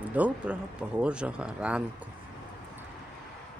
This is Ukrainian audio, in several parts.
Доброго погожого ранку.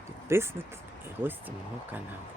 Підписники і гості мого каналу.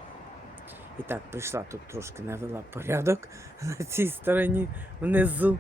І так, прийшла тут трошки навела порядок на цій стороні внизу.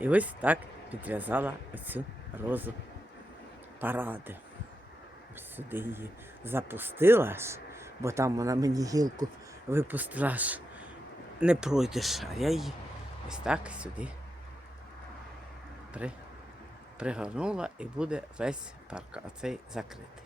І ось так підв'язала оцю розу паради. Ось сюди її запустила аж, бо там вона мені гілку випустила аж не пройдеш, а я її ось так сюди при пригорнула і буде весь парк оцей закритий.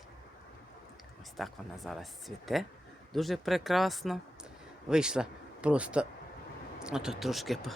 Ось так вона зараз цвіте. Дуже прекрасно. Вийшла просто ото трошки по,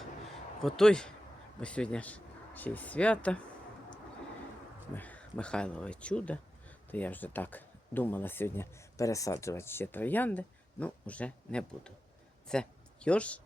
по той, бо сьогодні ще й свято. Михайлове чудо. То я вже так думала сьогодні пересаджувати ще троянди, ну вже не буду. Це Йорш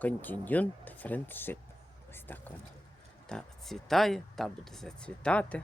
Continued Friendship. Ось так воно та цвітає, та буде зацвітати.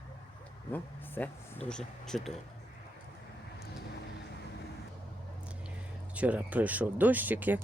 Ну, все дуже чудово. Вчора пройшов дощик, як.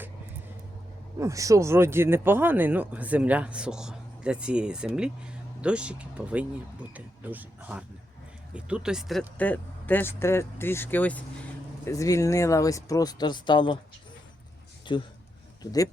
Ну, йшов вроді непоганий, ну земля суха. Для цієї землі дощики повинні бути дуже гарними. І тут ось теж трішки ось звільнила, ось простор стало. Туди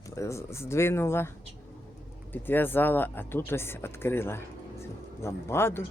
здвинула підв'язала, а тут ось відкрила цю ламбаду.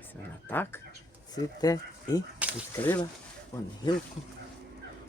Ось вона так цвіте і відкрила вон гілку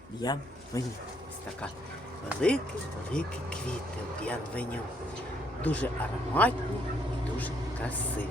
б'янвеню. Ось така великі-великі квіти б'янвеню. Дуже ароматні і дуже красиві.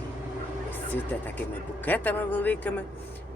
Ось цвіте такими букетами великими.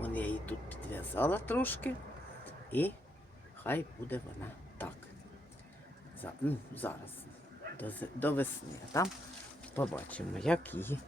Вон я її тут підв'язала трошки. І хай буде вона так. Ну, зараз до, до весни. А там побачимо, як її,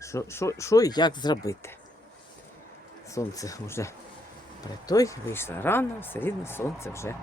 що, що, що і як зробити. Сонце вже при той вийшло рано, все рівно сонце вже.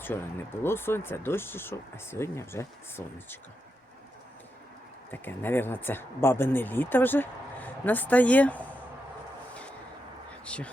Вчора не було сонця, дощ ішов, а сьогодні вже сонечко. Таке, мабуть, це бабине літо вже настає. Так що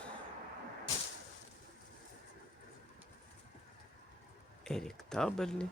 Ерік Таберлі,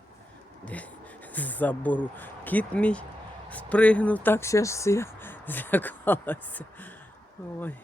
з забору кіт мій спригнув, так ще ж я злякалася. Ой.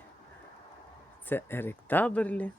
Це Ерік Таберлі.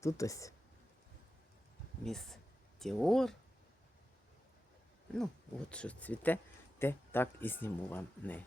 Тут ось міс Тіор. Ну, от що цвіте, те так і зніму вам неї.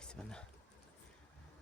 Ось вона.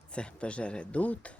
Це пежередут.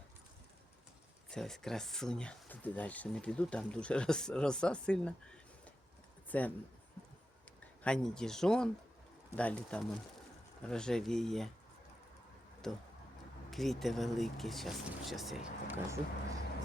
Це ось красуня. Туди далі не піду, там дуже роса сильна. Це Хані Діжон. Далі там он рожевіє. То квіти великі. Зараз, я їх покажу.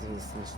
Звісно ж.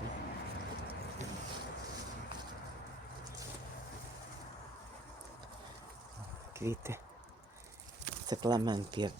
Квіти. Це Кламен П'єр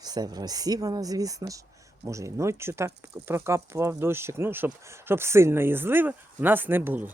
Все в росі воно, звісно ж. Може, і ночі так прокапував дощик. Ну, щоб, щоб сильної зливи у нас не було.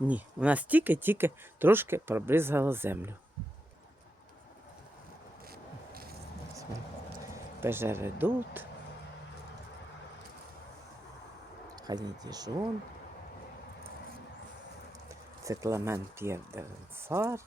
Ні, у нас тільки-тільки трошки пробризгало землю. Пежередут. Ханідіжон. Це Кламен П'єр де Ренсар.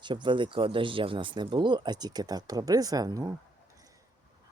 Щоб великого дождя в нас не було, а тільки так пробризгав, ну,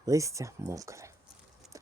листя мокре.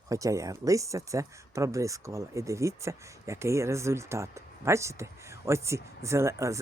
Хоча я листя це пробризкувала. І дивіться, який результат. Бачите? Оці зеле... е,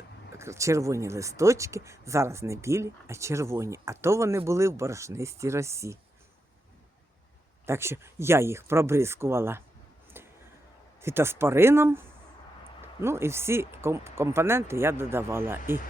червоні листочки зараз не білі, а червоні. А то вони були в борошнистій росі. Так що я їх пробризкувала фітоспорином. Ну і всі компоненти я додавала. І е,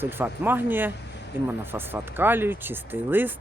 сульфат магнія, і монофосфат калію, чистий лист,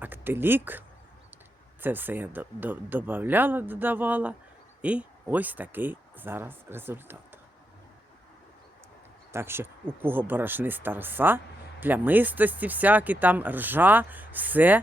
актилік. Це все я до- до- додавала, додавала. І ось такий зараз результат. Так що у кого борошниста роса, плямистості всякі, там ржа, все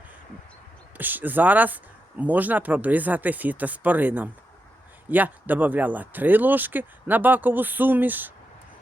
зараз можна пробризгати фітоспорином. Я додавала 3 ложки на бакову суміш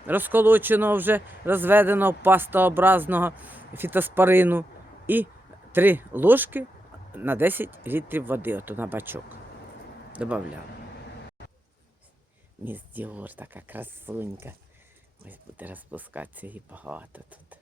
розколоченого вже розведеного пастообразного фітоспорину і 3 ложки на 10 літрів води, ото на бачок. Добавляла. Міс Діор така красунька. Ось буде розпускатися і багато тут.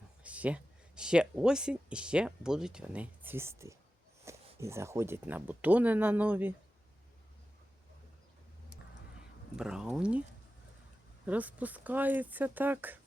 Ну, ще, ще осінь і ще будуть вони цвісти. І заходять на бутони на нові. Брауні розпускається так.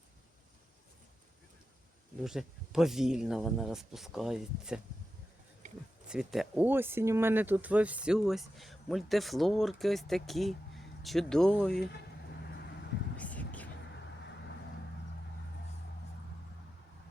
Дуже повільно вона розпускається. Цвіте осінь у мене тут вовсю ось. Мультифлорки ось такі чудові. Ось які.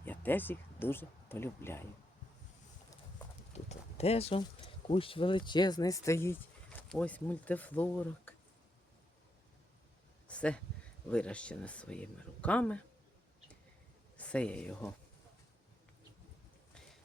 Я теж їх дуже полюбляю. Тут теж он, кущ величезний стоїть. Ось мультифлорок. Все вирощено своїми руками. Все я його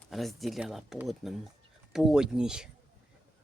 розділяла по одному, по одній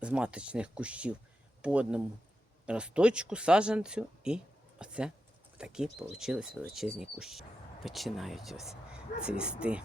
з маточних кущів, по одному росточку, саджанцю, і оце такі вийшли величезні кущі. Починають ось цвісти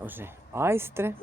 вже айстри.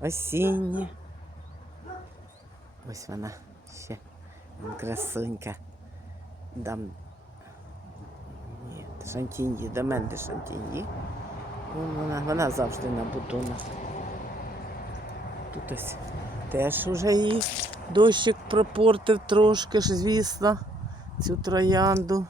Осінні. Ось вона ще красунька. Дам. Ні, шантіньї, до мене шантіньї. Вон Вона, вона завжди на бутонах. Тут ось теж уже її дощик пропортив трошки ж, звісно, цю троянду.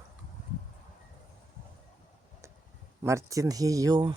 Мартінгію.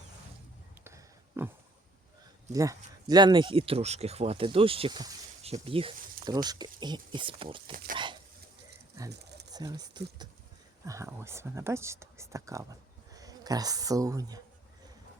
Ну, для, для них і трошки хватить дощика, щоб їх трошки і іспортити. Це ось тут. Ага, ось вона, бачите, ось така вона. Красуня.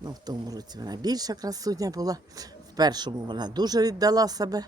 Ну, в тому році вона більша красуня була. В першому вона дуже віддала себе.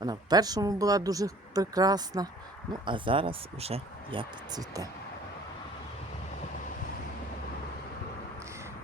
Вона в першому була дуже прекрасна. Ну, а зараз уже як цвіте.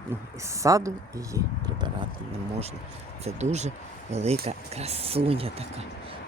Ну, із саду її прибирати не можна. Це дуже велика красуня така.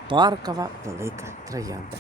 Паркова велика троянда.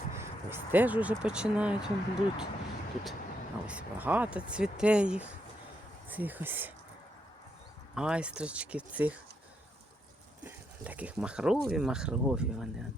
Ось теж вже починають бути. Тут а ось багато цвіте їх. Цих ось айстрочки цих. Таких махрові, махрові вони.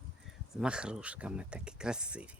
З махрушками такі красиві.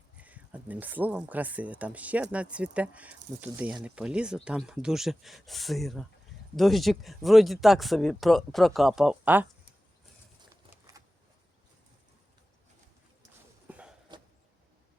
Одним словом, красиві. Там ще одна цвіте, ну туди я не полізу, там дуже сиро. Дощик вроді так собі прокапав, а?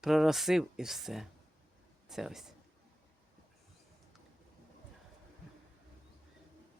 Проросив і все. Це ось.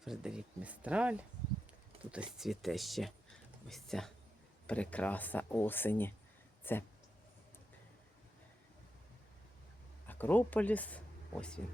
Фредерік Містраль. Тут ось цвіте ще ось ця прикраса осені. Це Акрополіс. Ось він.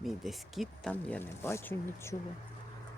Мій десь кіт там, я не бачу нічого.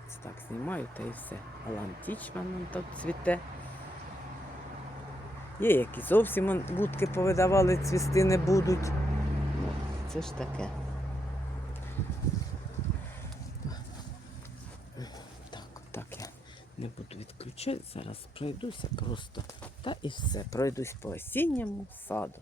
Ось так знімаю та і все. Алан Тічман тут цвіте. Є які зовсім будки повидавали, цвісти не будуть. Ну, це ж таке. Так, так я не відключати. Зараз пройдуся просто. Та і все. Пройдусь по осінньому саду.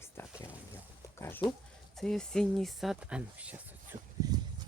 Ось так я вам його покажу. Цей осінній сад. А ну, зараз оцю.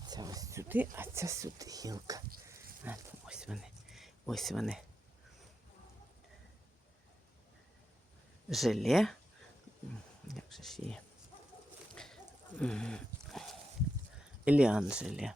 Ця ось сюди, а ця сюди гілка. А, ось вони. Ось вони. Желе. Як же ж? М, Еліан желе.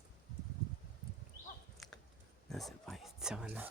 Називається вона.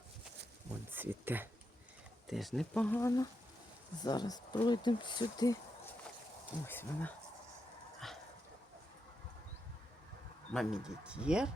Вон цвіте. Теж непогано. Зараз пройдемо сюди. Ось вона. Мамі дітєр.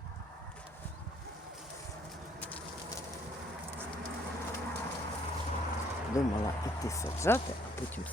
Думала іти саджати, а потім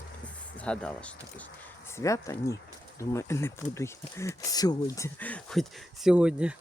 згадала, що таке ж свято. Ні. Думаю, не буду я сьогодні. Хоч сьогодні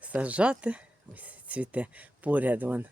саджати. Ось цвіте поряд вон.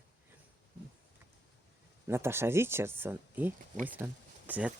Наташа Річардсон і ось він Джет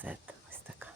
Сет. Ось така.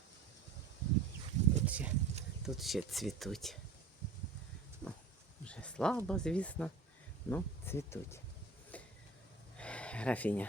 Тут ще, тут ще цвітуть. Ну, вже слабо, звісно, ну цвітуть. Графіня.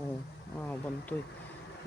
О, а вон той.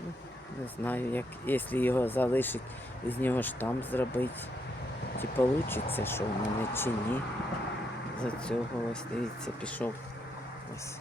Ну, не знаю, як, якщо його залишить, з нього штамп зробити. Чи вийде, що в мене чи ні. За цього ось дивіться, пішов ось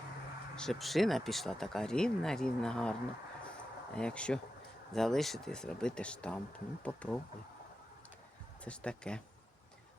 шипшина пішла така рівна, рівна, гарна. А якщо залишити і зробити штамп, ну попробуй. Це ж таке.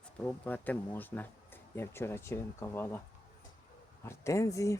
спробувати можна. Я вчора черенкувала гортензії,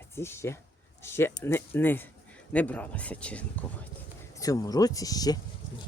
а ці ще, ще не, не, не бралася черенкувати. В цьому році ще ні.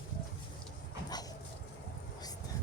Ось так.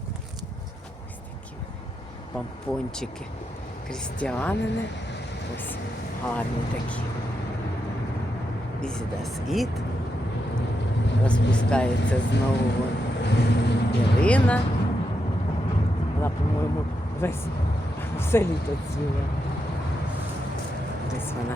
Ось такі вони Крістіанини. Ось гарні такі. Візіда світ. Розпускається знову Ірина. Вона, по-моєму, весь все літо цвіла. Ось вона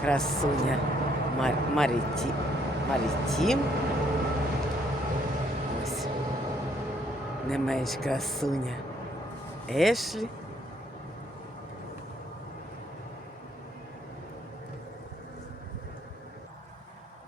красуня Мар... Маріті... Марітім. Ось. Не менш красуня Ешлі.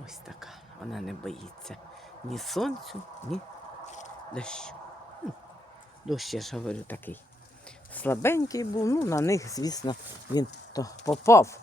Ось така. Вона не боїться ні сонцю, ні дощу. Дощ, я ж говорю, такий слабенький був. Ну, на них, звісно, він то попав.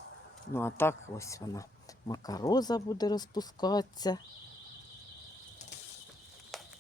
Ну, а так ось вона. Макароза буде розпускатися.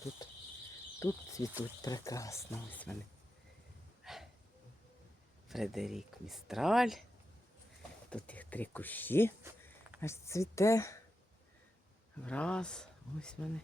Тут, тут цвітуть прекрасно. Ось вони. Фредерік Містраль. Тут їх три кущі. Аж цвіте. Враз, ось вони.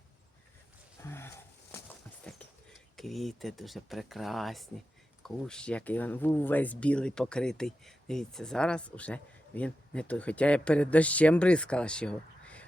Ось такі квіти дуже прекрасні. Кущ, який він був весь білий покритий. Дивіться, зараз уже він не той. Хоча я перед дощем бризкала ж його.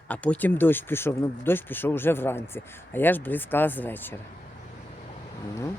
А потім дощ пішов. Ну, дощ пішов вже вранці, а я ж бризкала з вечора. Ну.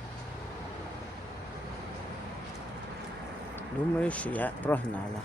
Думаю, що я прогнала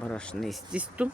борошнистістю.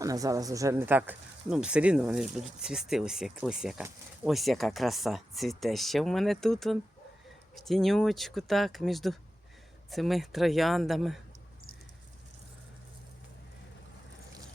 Вона зараз вже не так, ну, все рівно вони ж будуть цвісти. Ось, як, ось яка. Ось яка краса цвіте ще в мене тут. Вон, в тіньочку, так, між цими трояндами.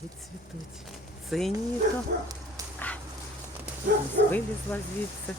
І цвітуть. Сині то. Вилізла звідси.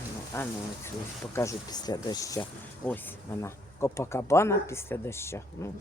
Ану, ану, ось, покажу після дощу. Ось вона. Копакабана після дощу. Ну,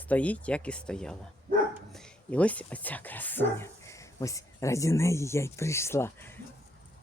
стоїть, як і стояла. І ось оця красуня. Ось раді неї я й прийшла.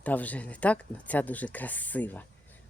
Та вже не так, але ця дуже красива.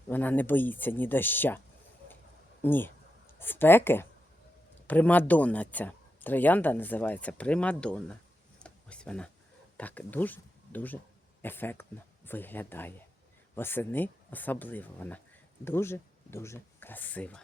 Вона не боїться ні доща, ні спеки. Примадонна ця. Троянда називається Примадонна. Ось вона так дуже-дуже ефектно виглядає. Восени особливо вона дуже-дуже красива.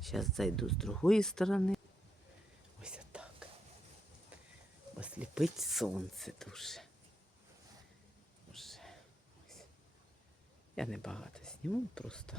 Зараз зайду з другої сторони. Ось отак. Бо сліпить сонце дуже. Уже. Ось. Я не багато зніму, просто,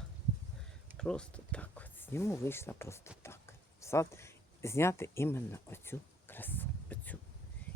просто так от. Зніму, вийшла просто так. Сад зняти іменно оцю красу. Оцю.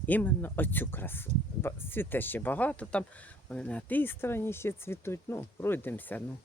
Іменно оцю красу. Цвіте ще багато там, вони на тій стороні ще цвітуть. Ну, пройдемося. Ну,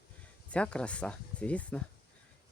ця краса, звісно,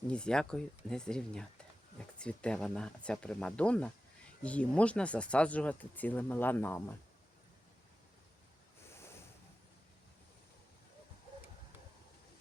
ні з якою не зрівняти. Як цвіте вона, ця примадонна, її можна засаджувати цілими ланами.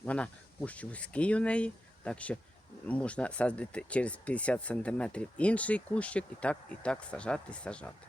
Вона кущ вузький у неї, так що можна садити через 50 см інший кущик і так, і так сажати і сажати.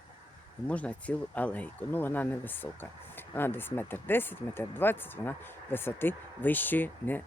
І можна цілу алейку. Ну, вона невисока. Вона десь метр 10, метр 20, вона висоти вищої не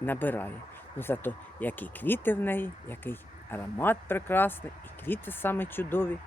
набирає. Ну, зато які квіти в неї, який аромат прекрасний, і квіти саме чудові.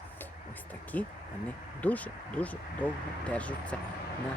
Ось такі вони дуже-дуже довго держаться на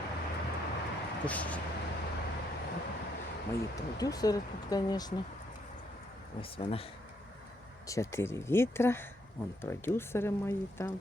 кущі. Мої продюсери тут, звісно. Ось вона. Чотири вітра. Вон продюсери мої там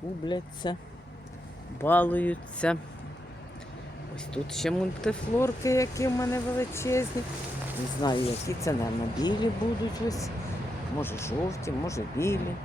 кубляться, балуються. Ось тут ще мультифлорки, які в мене величезні. Не знаю, які це, мабуть, білі будуть ось. Може жовті, може білі.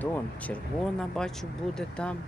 Дон червона, бачу, буде там.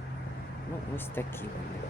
Ну, ось такі вони.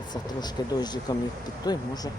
Оце трошки дощиком їх під той, може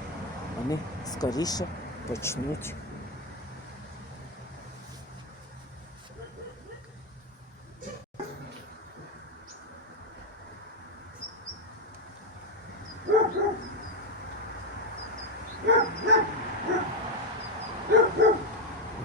вони скоріше почнуть.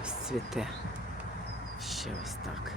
Ось цвіте. Ще ось так.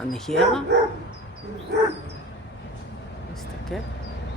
Ангела. Ось таке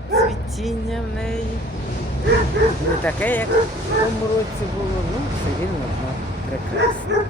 цвітіння в неї. Не таке, як в тому році було, ну, все рівно вона прекрасна.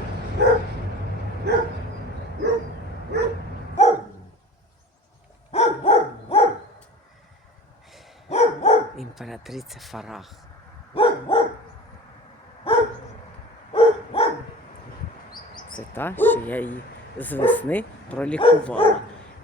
Імператриця Фарах. Та, що я її з весни пролікувала.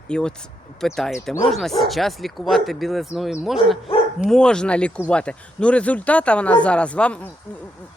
І от питаєте, можна зараз лікувати білизною? Можна? Можна лікувати. Ну результата вона зараз вам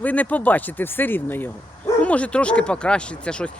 ви не побачите все рівно його. Ну, може, трошки покращиться щось.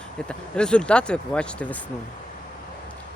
Результат ви побачите весною.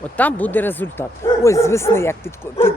От там буде результат. Ось з весни, як під,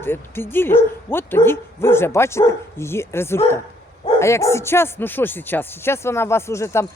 під, підділиш, от тоді ви вже бачите її результат. А як зараз, ну що зараз? Зараз вона вас вже там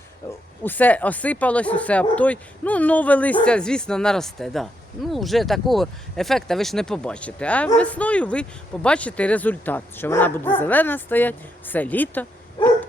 усе осипалось, усе обтой. Ну, нове листя, звісно, наросте. Да. Ну, вже такого ефекту ви ж не побачите. А весною ви побачите результат, що вона буде зелена стояти все літо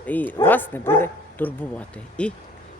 і вас не буде турбувати. І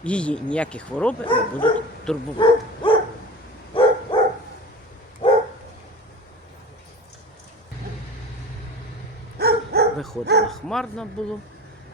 її ніякі хвороби не будуть турбувати. Виходило хмарно було,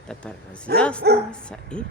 тепер роз'яснилося і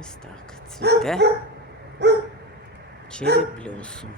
ось так цвіте черебльосу.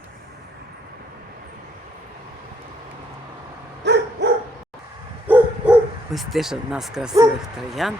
Ось теж одна з красивих троянд.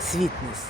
Світнес.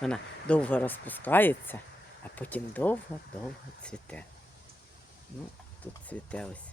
Вона довго розпускається, а потім довго-довго цвіте. Ну, тут цвіте ось.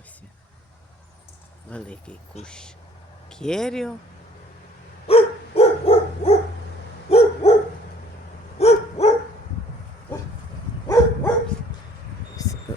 Ось. Великий кущ керіо.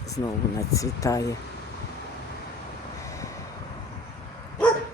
Знову нацвітає.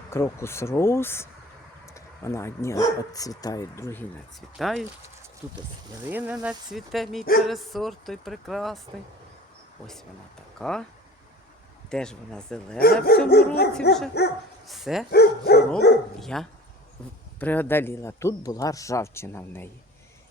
Крокус роуз. Вона одні відцвітають, другі нацвітають. Тут ось Ірина нацвіте, мій пересорт, той прекрасний. Ось вона така. Теж вона зелена в цьому році вже. Все, хворобу я преодоліла. Тут була ржавчина в неї.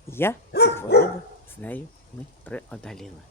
Я ці хвороби з нею ми преодоліли.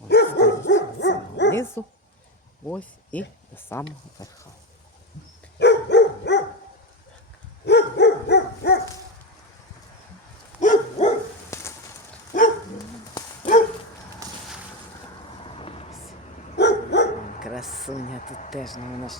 Ось стоїть від самого низу, ось і до самого верха. Красуня тут теж, ну вона ж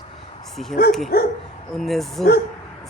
всі гілки унизу.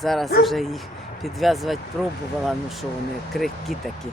Зараз вже їх підв'язувати пробувала, ну що вони крихкі такі,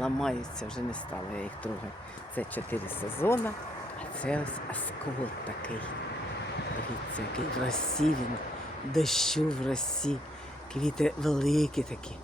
ламаються, вже не стало я їх трогати. Це чотири сезони, а це ось аскот такий. Дивіться, який в росі він, дощу в росі. Квіти великі такі.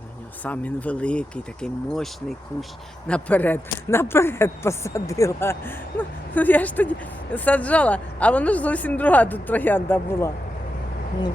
У нього сам він великий, такий мощний кущ. Наперед, наперед посадила. Ну, ну я ж тоді саджала, а воно ж зовсім друга тут троянда була. Ну,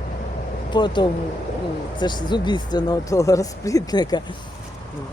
по тому, ну, це ж з убійственного того розплідника.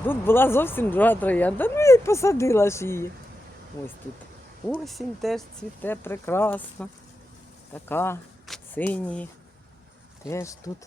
Тут була зовсім друга троянда. Ну й посадила ж її. Ось тут. Осінь теж цвіте прекрасно. Така, сині. Теж тут.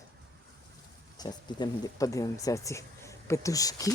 Зараз підемо подивимося ці петушки.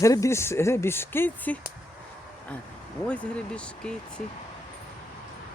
Гребіш, гребішки ці. А, ось гребішки ці.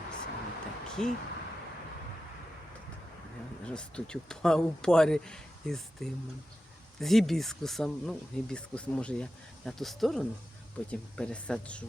Ось вони такі. Ростуть у, па- парі із тим. З гібіскусом. Ну, гібіскус може я на ту сторону потім пересаджу.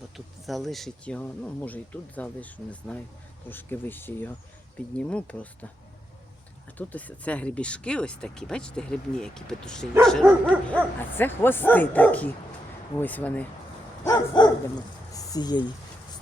Бо тут залишить його, ну може і тут залишу, не знаю. Трошки вище його підніму просто. А тут ось це грибішки ось такі, бачите, грибні, які петушині широкі. А це хвости такі. Ось вони. Знайдемо з цієї.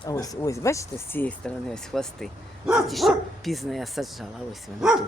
Ось, ось, бачите, з цієї сторони ось хвости. Що пізно я саджала. Ось вони тут.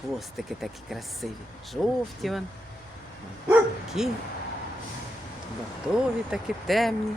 Хвостики такі красиві. Жовті вони. Такі. Готові такі темні.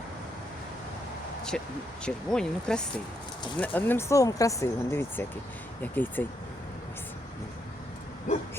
Чер- Червоні, ну красиві. Одним словом, красиві. Дивіться, який, який цей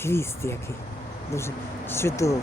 хвіст який. Дуже чудовий.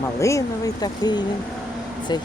Малиновий такий він. Цей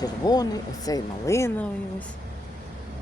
червоний, оцей малиновий ось.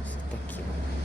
Ось такі вони.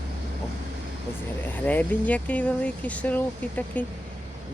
Ось гребінь який великий, широкий такий.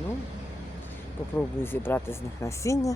Ну, попробую зібрати з них насіння.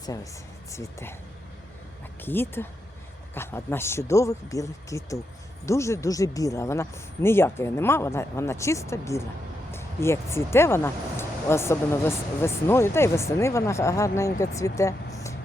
Це ось цвіте. Акіта. Така одна з чудових білих квіток. Дуже-дуже біла. Вона ніякої нема, вона, вона чиста біла. І як цвіте вона, особливо вес- весною, та й весени вона гарненько цвіте,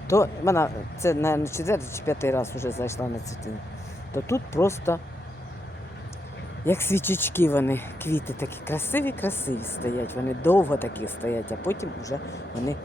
то вона, це, мабуть, четвертий чи п'ятий раз вже зайшла на цвітину. То тут просто як свічечки вони, квіти такі красиві, красиві стоять. Вони довго такі стоять, а потім вже вони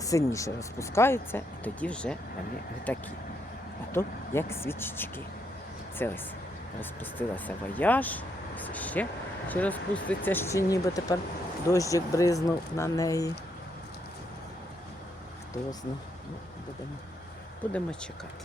сильніше розпускаються, і тоді вже вони не такі. А то як свічечки. Це ось розпустилася вояж, ось ще чи розпуститься ще ніби тепер дощик бризнув на неї. Хто зна. Ну, будемо, будемо чекати.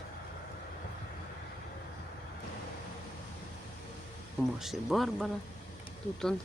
У Маші Барбара. Тут он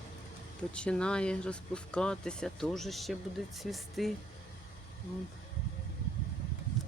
починає розпускатися, теж ще буде цвісти.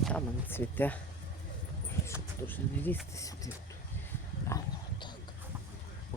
Там він цвіте. Дуже не лізти сюди. А ну так.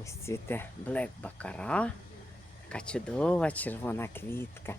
Ось цвіте Блек Бакара. Така чудова червона квітка.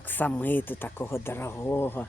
Оксамиту такого дорогого.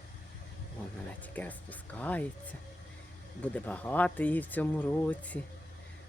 Вон вона тільки розпускається. Буде багато її в цьому році.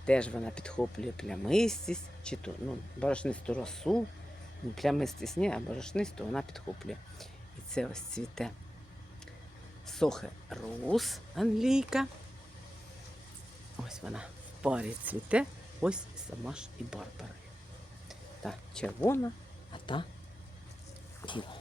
Теж вона підхоплює плямистість, чи то ну, борошнисту росу. Не плямистість ні, а борошнисту вона підхоплює. І це ось цвіте сохе роуз англійка. Ось вона в парі цвіте, ось сама ж і Барбара. Та червона, а та біла.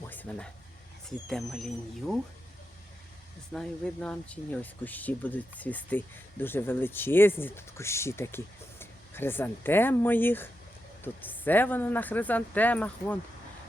Ось вона цвіте малінью. Знаю, видно вам чи ні. Ось кущі будуть цвісти дуже величезні. Тут кущі такі хризантем моїх. Тут все воно на хризантемах. Вон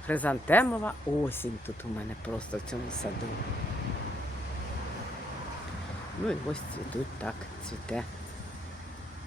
хризантемова осінь тут у мене просто в цьому саду. Ну і ось цвітуть так, цвіте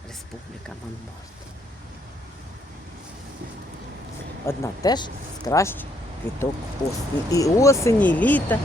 Республіка Монмарт. Одна теж з кращих квіток осені. І осені, і літа.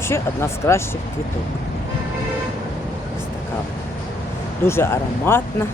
Взагалі одна з кращих квіток. Ось така. Дуже ароматна,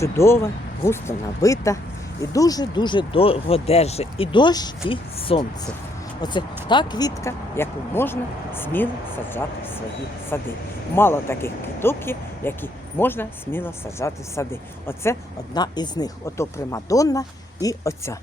чудова, густо набита і дуже-дуже довго держить і дощ, і сонце. Оце та квітка, яку можна сміло саджати в свої сади. Мало таких квіток є, які можна сміло саджати в сади. Оце одна із них. Ото примадонна і оця.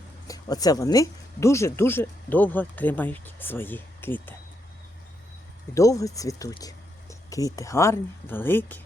Оце вони дуже-дуже довго тримають свої квіти. І довго цвітуть. Квіти гарні, великі.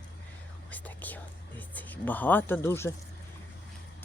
Ось такі. Дивіться, їх багато дуже.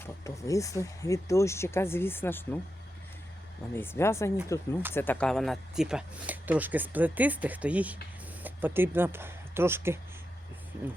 По- Повисли від дощика, звісно ж. Ну, вони зв'язані тут. Ну, це така вона, типа, трошки з плетистих, то їй потрібно трошки ну,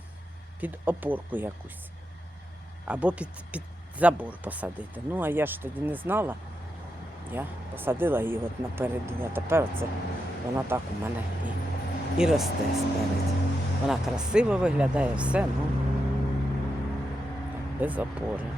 під опорку якусь. Або під, під забор посадити. Ну, а я ж тоді не знала. Я посадила її от напереду, а тепер це вона так у мене і, росте спереді. Вона красиво виглядає, все, ну без опори.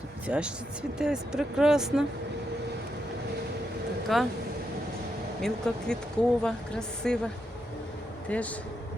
Тут ця ще цвіте ось прекрасна. Така мілкоквіткова, красива. Теж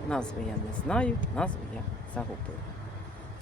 назви я не знаю, назву я загубила.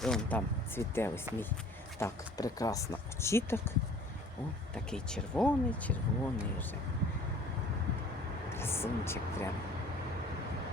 І вон там цвіте ось мій так прекрасно очіток. О, такий червоний, червоний вже. Красунчик прям.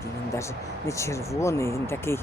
І він навіть не червоний, він такий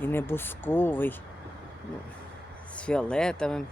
і не бусковий, ну, з фіолетовим.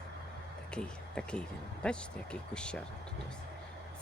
Такий, такий він. Бачите, який кущар тут ось.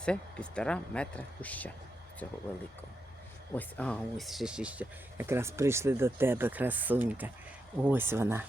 Це півтора метра куща цього великого. Ось, а, ось ще, ще, ще. Якраз прийшли до тебе, красунька. Ось вона.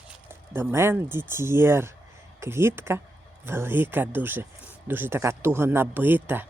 Домен дітьєр. Квітка велика дуже, дуже така туго набита,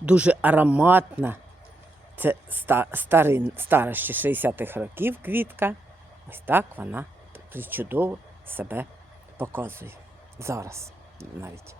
дуже ароматна. Це ста, старий, стара ще 60-х років квітка. Ось так вона чудово себе показує. Зараз навіть.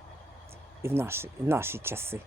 І в наші, і в наші часи.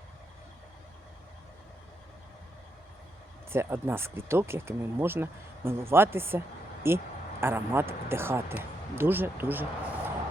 Це одна з квіток, якими можна милуватися і аромат вдихати. Дуже-дуже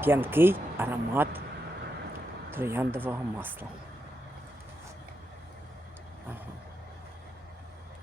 п'янкий аромат трояндового масла. Ага.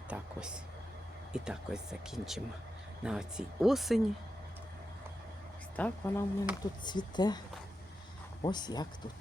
Так ось. І так ось закінчимо на оцій осені. Ось так вона в мене тут цвіте. Ось як тут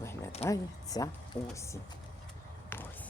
виглядає ця осінь. Ось.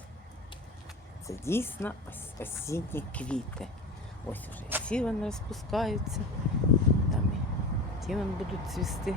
Це дійсно ос- осінні квіти. Ось вже і ці вони розпускаються. Там і ті вони будуть цвісти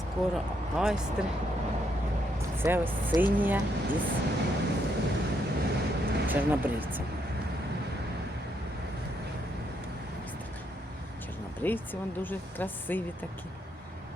скоро айстри. Це ось синія із така. Чорнобривці вони дуже красиві такі,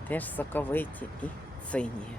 теж соковиті і сині.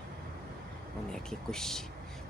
Вони які кущі.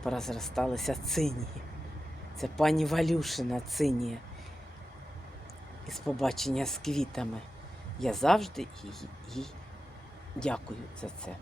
Порозросталися цинії. Це пані Валюшина цинія. Із побачення з квітами. Я завжди їй, їй дякую за це.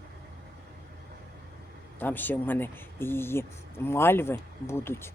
Там ще в мене її мальви будуть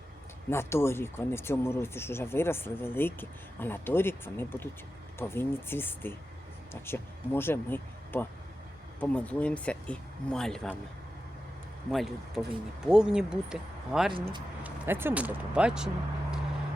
на той рік. Вони в цьому році ж вже виросли великі, а на той рік вони будуть повинні цвісти. Так що, може, ми помилуємося і мальвами. Мальви повинні повні бути, гарні. На цьому до побачення.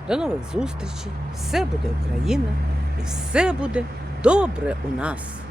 До нових зустрічей. Все буде Україна і все буде добре у нас.